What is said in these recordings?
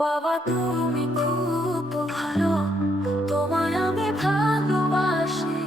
বাবা, তুমি খুব ভালো। আমি ভালোবাসি।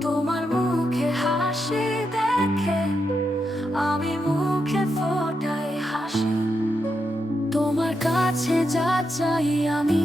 তোমার মুখে হাসি দেখে আমি মুখে ফোটাই হাসি। তোমার কাছে যা চাই আমি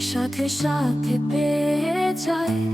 সাথে সাথে পেয়ে যাই।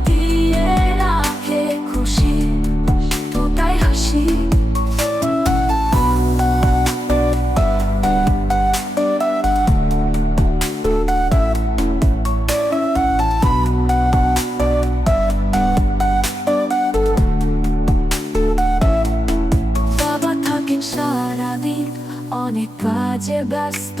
অনেক কাজে ব্যস্ত,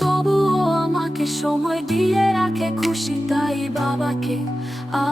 তবুও আমাকে সময় দিয়ে রাখে খুশি, তাই বাবাকে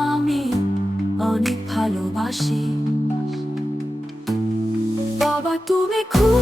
আমি অনেক ভালোবাসি। বাবা, তুমি খুব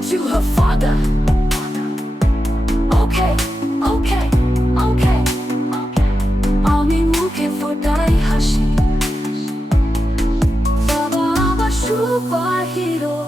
to her father. Okay, okay, okay. আমি মুখে ফোটাই হাসি বাবা আমার সুপার হিরো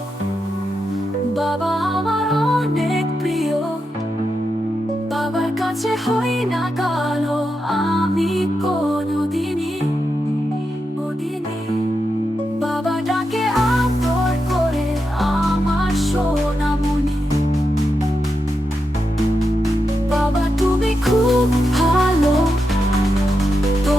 বাবা আমার অনেক প্রিয় বাবার কাছে হই না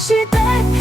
তোমার হাসি